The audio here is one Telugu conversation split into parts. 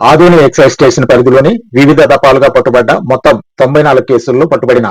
ఆదోని ఎక్సైజ్ స్టేషన్ పరిధిలోని వివిధ దఫాలుగా పట్టుబడ్డ మొత్తం తొంభై నాలుగు కేసుల్లో పట్టుబడిన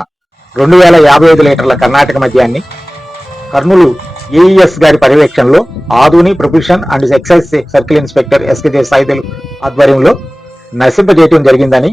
రెండు వేల యాభై ఐదు లీటర్ల కర్ణాటక మద్యాన్ని కర్నూలు ఏఈఎస్ గారి పర్యవేక్షణలో Adoni prohibition and excise circle inspector SK Saidulu ఆధ్వర్యంలో నశింపజేయటం జరిగిందని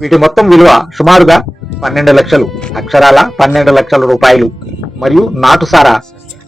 వీటి మొత్తం విలువ సుమారుగా పన్నెండు లక్షలు అక్షరాల పన్నెండు లక్షల రూపాయలు మరియు నాటుసారా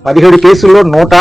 పదిహేడు కేసుల్లో నూట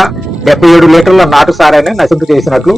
డెబ్బై ఏడు లీటర్ల నాటుసారాన్ని నశింపు చేసినట్లు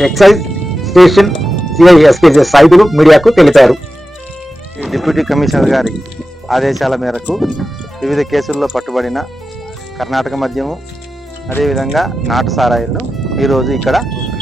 ఎక్సైజ్ స్టేషన్ సిఐఎస్కేజే సాయుధులు మీడియాకు తెలిపారు. డిప్యూటీ కమిషనర్ గారి ఆదేశాల మేరకు వివిధ కేసుల్లో పట్టుబడిన కర్ణాటక మద్యము అదేవిధంగా నాటు సారాయిలను ఈరోజు ఇక్కడ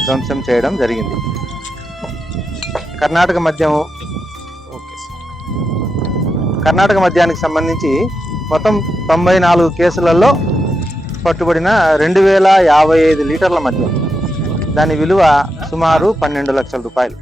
ధ్వంసం చేయడం జరిగింది. కర్ణాటక మద్యము కర్ణాటక మద్యానికి సంబంధించి మొత్తం తొంభై నాలుగు కేసులలో పట్టుబడిన రెండు వేల యాభై ఐదు లీటర్ల మద్యం. దాని విలువ సుమారు పన్నెండు లక్షల రూపాయలు.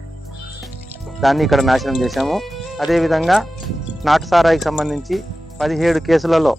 దాన్ని ఇక్కడ నాశనం చేశాము. అదేవిధంగా నాటు సారాయికి సంబంధించి పదిహేడు కేసులలో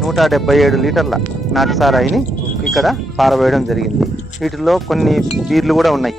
నూట డెబ్బై ఏడు లీటర్ల నాటు సారాయిని ఇక్కడ పారవేయడం జరిగింది. వీటిలో కొన్ని బీర్లు కూడా ఉన్నాయి.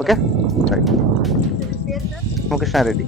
Okay. Right. Ramakrishna Reddy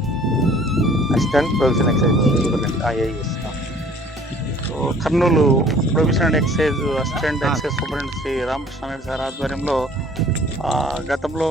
assistant prohibition excise. IAS. Kurnool prohibition excise assistant excise superintendent Shri Ramakrishna Reddy sir ఆధ్వర్యంలో గతంలో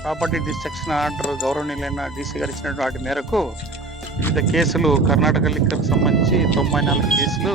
ప్రాపర్టీ డిస్ట్రక్షన్ ఆర్డర్ గౌరవనీయులైన డీసీ గారు ఇచ్చినటువంటి వాటి మేరకు వివిధ కేసులు కర్ణాటక లిక్కర్కి సంబంధించి తొంభై నాలుగు కేసులు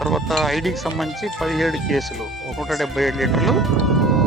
తర్వాత ఐడికి సంబంధించి పదిహేడు కేసులు నూట డెబ్బై ఏడు లీటర్లు.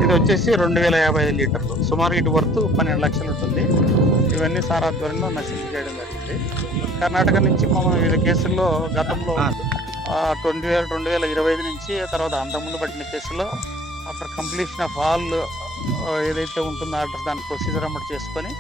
ఇది వచ్చేసి రెండు వేల యాభై ఐదు లీటర్లు. సుమారు ఇటు వర్త్ పన్నెండు లక్షలు ఉంటుంది. ఇవన్నీ సార్ ఆధ్వర్యంలో నశింపు చేయడం జరిగింది. కర్ణాటక నుంచి మనం వివిధ కేసుల్లో గతంలో ట్వంటీ వేల రెండు వేల ఇరవై ఐదు నుంచి తర్వాత అంతకుముందు పట్టిన కేసులో ఆఫ్టర్ కంప్లీషన్ ఆఫ్ ఆల్ ఏదైతే ఉంటుందో ఆర్డర్ దాని ప్రొసీజర్ అమలు చేసుకొని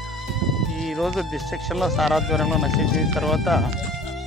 ఈ రోజు డిస్ట్రిక్షన్లో సారాధ్వర్యంలో నశించిన తర్వాత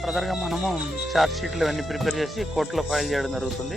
ఫర్దర్గా మనము ఛార్జ్ షీట్లు ఇవన్నీ ప్రిపేర్ చేసి కోర్టులో ఫైల్ చేయడం జరుగుతుంది.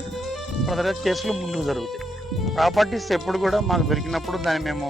ఫర్దర్గా కేసులు ముందుకు జరుగుతాయి. ప్రాపర్టీస్ ఎప్పుడు కూడా మాకు దొరికినప్పుడు దాన్ని మేము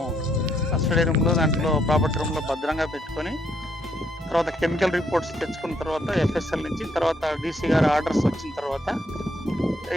కస్టడీ రూమ్లో దాంట్లో ప్రాపర్టీ రూమ్లో భద్రంగా పెట్టుకొని తర్వాత కెమికల్ రిపోర్ట్స్ తెచ్చుకున్న తర్వాత ఎఫ్ఎస్ఎల్ నుంచి తర్వాత డీసీ గారి ఆర్డర్స్ వచ్చిన తర్వాత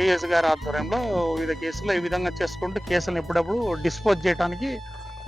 ఏఎస్ గారి ఆధ్వర్యంలో వివిధ కేసులు ఈ విధంగా చేసుకుంటూ కేసులను ఎప్పుడప్పుడు డిస్పోజ్ చేయడానికి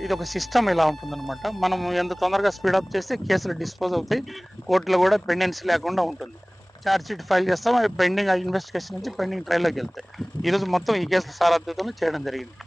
ఇది ఒక సిస్టమ్ ఇలా ఉంటుందన్నమాట. మనం ఎంత తొందరగా స్పీడప్ చేస్తే కేసులు డిస్పోజ్ అవుతాయి కోర్టులో కూడా పెండెన్సీ లేకుండా ఉంటుంది. ఛార్జ్ షీట్ ఫైల్ చేస్తాం అవి పెండింగ్ ఇన్వెస్టిగేషన్ నుంచి పెండింగ్ ట్రయల్లోకి వెళ్తాయి. ఈరోజు మొత్తం ఈ కేసులు సారథ్యతను చేయడం జరిగింది.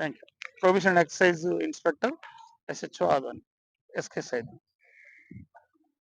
Thank you prohibition excise inspector SHO Adoni SK Syed